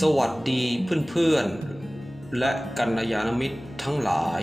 สวัสดีเพื่อนๆ และกัลยาณมิตรทั้งหลาย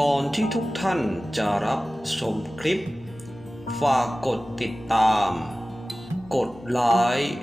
ก่อนที่ทุกท่านจะรับชมคลิป ฝากกดติดตาม กดไลค์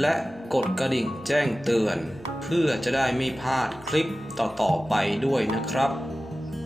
และกดกระดิ่งแจ้งเตือน เพื่อจะได้ไม่พลาดคลิปต่อๆไปด้วยนะครับ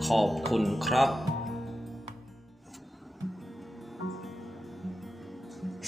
ขอบคุณครับ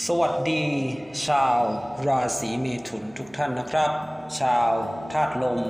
สวัสดี ชาวราศีเมถุนทุกท่านนะครับ ชาวธาตุลม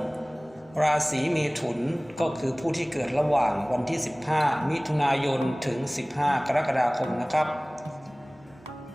ราศีเมถุนก็คือผู้ที่เกิดระหว่างวันที่ 15 มิถุนายนถึง 15 กรกฎาคมนะครับ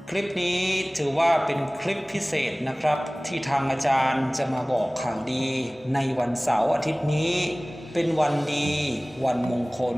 คลิปนี้ถือว่าเป็นคลิปพิเศษนะครับ ที่ทางอาจารย์จะมาบอกข่าวดี ในวันเสาร์อาทิตย์นี้ เป็นวันดี วันมงคล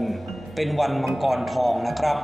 เป็นวันมังกรทองนะครับ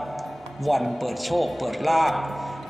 วันเปิดโชคเปิดลาภ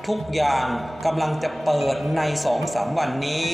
ทุกอย่างกำลังจะเปิดในสองสามวันนี้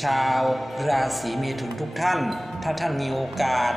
ชาวราศีเมถุนทุกท่าน ถ้าท่านมีโอกาส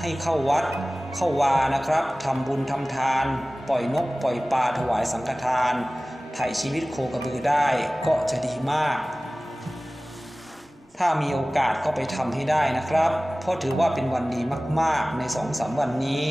ให้เข้าวัด เข้าวานะครับทำบุญทำทาน ปล่อยนกปล่อยปลาถวายสังฆทาน ถ่ายชีวิตโคกระบือได้ก็จะดีมาก ถ้ามีโอกาสก็ไปทำให้ได้นะครับ เพราะถือว่าเป็นวันดีมากๆในสองสามวันนี้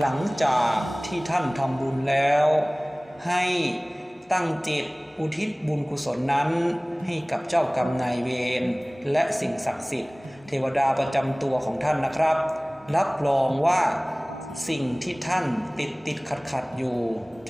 หลังจากที่ท่านทำบุญแล้ว ให้ ตั้งจิตอุทิศบุญกุศลนั้นให้กับเจ้ากรรมนายเวรและสิ่งศักดิ์สิทธิ์ เทวดาประจำตัวของท่านนะครับ รับรองว่าสิ่งที่ท่านติดติดขัดขัดอยู่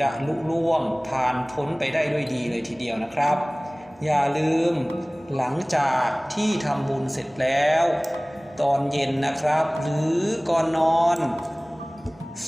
จะลุล่วงผ่านพ้นไปได้ด้วยดีเลยทีเดียวนะครับ อย่าลืมหลังจากที่ทำบุญเสร็จแล้ว ตอนเย็นนะครับ หรือก่อนนอน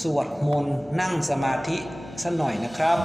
สวดมนต์นั่งสมาธิสักหน่อยนะครับ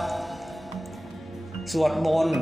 สวดมนต์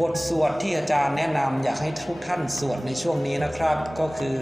บทสวดที่อาจารย์แนะนำอยากให้ทุกท่านสวดในช่วงนี้นะครับ ก็คือ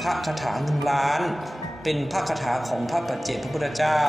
พระคาถาเงินล้าน เป็นพระคาถาของพระปัจเจกพระพุทธเจ้า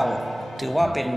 ถือว่าเป็น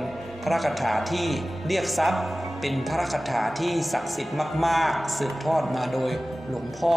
พระคาถาที่เรียกทรัพย์ เป็นพระคาถาที่ศักดิ์สิทธิ์มากๆ สืบทอดมาโดยหลวงพ่อ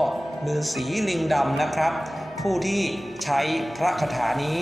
ฤาษีลิงดำนะครับ ผู้ที่ใช้พระคาถานี้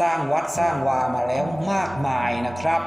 สร้างวัดสร้างวามาแล้วมากมายนะครับ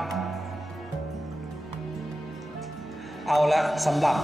เอาละสำหรับ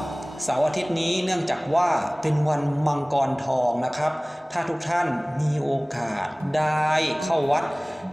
เสาร์อาทิตย์นี้เนื่องจากว่าเป็นวันมังกรทองนะครับ ถ้าทุกท่านมีโอกาสได้เข้าวัด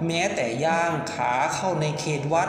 แม้แต่ย่างขาเข้าในเขตวัด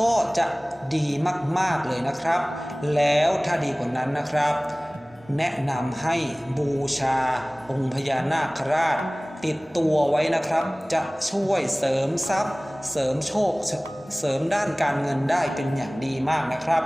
ก็จะดีมากๆเลยนะครับ แล้วถ้าดีกว่านั้นนะครับ แนะนำให้บูชาองค์พญานาคราช ติดตัวไว้นะครับ จะช่วยเสริมทรัพย์ เสริมโชค เสริมด้านการเงินได้เป็นอย่างดีมากนะครับ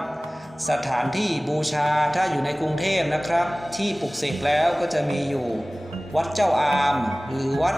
สถานที่บูชาถ้าอยู่ในกรุงเทพนะครับ ที่ปลุกเสกแล้วก็จะมีอยู่วัดเจ้าอาม หรือวัด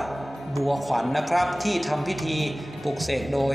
บัวขวัญนนะครับ ที่ทำพิธีปลุกเสกโดย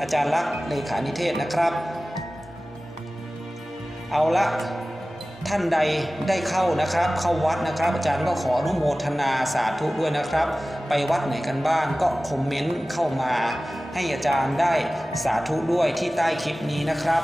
อาจารย์ลักษณ์เลขานิเทศนะครับ เอาละท่านใดได้เข้านะครับ เข้าวัดนะครับ อาจารย์ก็ขออนุโมทนาสาธุด้วยนะครับ ไปวัดไหนกันบ้างก็คอมเมนต์เข้ามา ให้อาจารย์ได้สาธุด้วยที่ใต้คลิปนี้นะครับ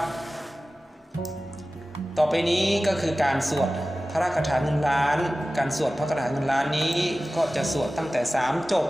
ต่อไปนี้ก็คือการสวดพระคาถาเงินล้าน การสวดพระคาถาเงินล้านนี้ก็จะสวดตั้งแต่ 3 จบ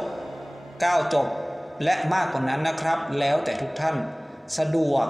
9 จบ และมากกว่านั้นนะครับ แล้วแต่ทุกท่านสะดวก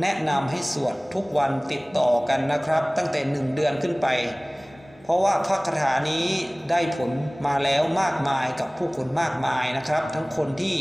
แนะนำให้สวดทุกวันติดต่อกันนะครับ ตั้งแต่ 1 เดือนขึ้นไป เพราะว่าพระคาถานี้ได้ผลมาแล้วมากมายกับผู้คนมากมายนะครับ ทั้งคนที่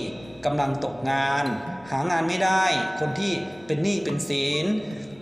กำลังตกงาน หางานไม่ได้ คนที่เป็นหนี้เป็นสิน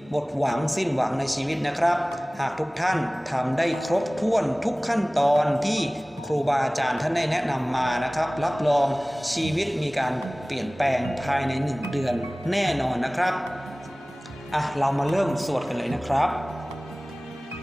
หมดหวังสิ้นหวังในชีวิตนะครับ หากทุกท่านทำได้ครบถ้วนทุกขั้นตอนที่ครูบาอาจารย์ท่านได้แนะนำมานะครับ รับรองชีวิตมีการเปลี่ยนแปลงภายใน 1 เดือนแน่นอนนะครับอะเรามาเริ่มสวดกันเลยนะครับ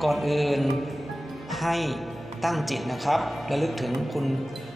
ก่อนอื่นให้ตั้งจิตนะครับระลึกถึงคุณ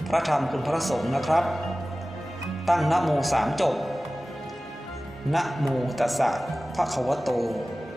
พระธรรมคุณพระสงฆ์นะครับ ตั้งนโมสามจบ นะโมตัสสะภะคะวะโต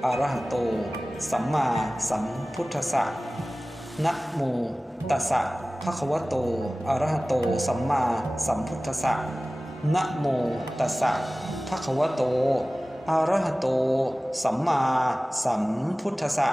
อะระหะโต สัมมาสัมพุทธัสสะนะโมตัสสะภะคะวะโต อะระหะโต สัมมาสัมพุทธัสสะนะโมตัสสะภะคะวะโต อะระหะโต สัมมาสัมพุทธัสสะ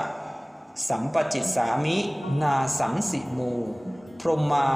สัมปจิตสามิ นาสังสิโมพรหมา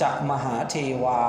จะมหาเทวา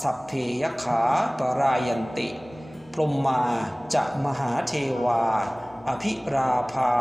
สัพเพยขาปรายันติ รหมาจะมหาเทวา อภิราภา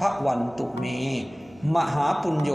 พระวันตุเม มหาปุญโย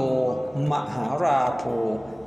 มหาราโภ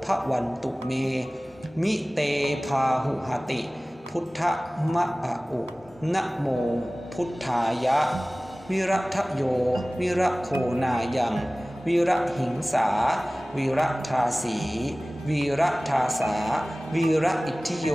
พระวันตุเม มิเตพาหุหติ พุทธมะอะอุนะโม พุทธายะ วิรัทโย วิระโคนายัง วิระหิงสา วิระทาสี วีระทาสา วีระอิทธิโย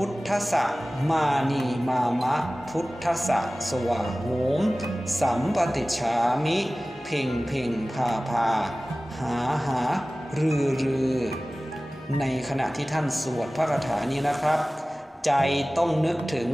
พุทธสะมานีมามะ พุทธสะสวาโหมสัมปติชามิ เพ่งเพ่งพาพา หาหา รือรือในขณะที่ท่านสวดพระคาถานี้นะครับ ใจต้องนึกถึง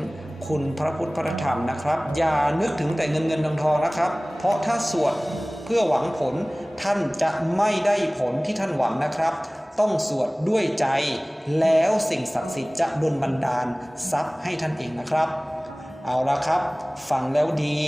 คุณพระพุทธพระธรรมนะครับ อย่านึกถึงแต่เงินเงินทองทองนะครับ เพราะถ้าสวดเพื่อหวังผลท่านจะไม่ได้ผลที่ท่านหวังนะครับ ต้องสวดด้วยใจ แล้วสิ่งศักดิ์สิทธิ์จะดลบันดาลทรัพย์ให้ท่านเองนะครับ เอาละครับ ฟังแล้วดี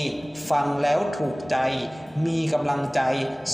ฟังแล้วถูกใจ มีกำลังใจ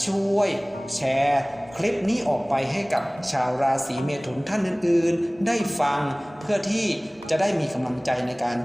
ช่วย แชร์คลิปนี้ออกไปให้กับชาวราศีเมถุนท่านอื่นๆ ได้ฟังเพื่อที่จะได้มีกำลังใจในการ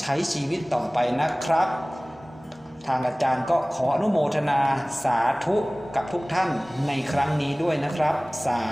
ใช้ชีวิตต่อไปนะครับ ทางอาจารย์ก็ขออนุโมทนาสาธุกับทุกท่านในครั้งนี้ด้วยนะครับ สา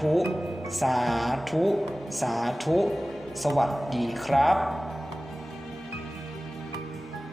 ธุ สาธุ สาธุ สวัสดีครับ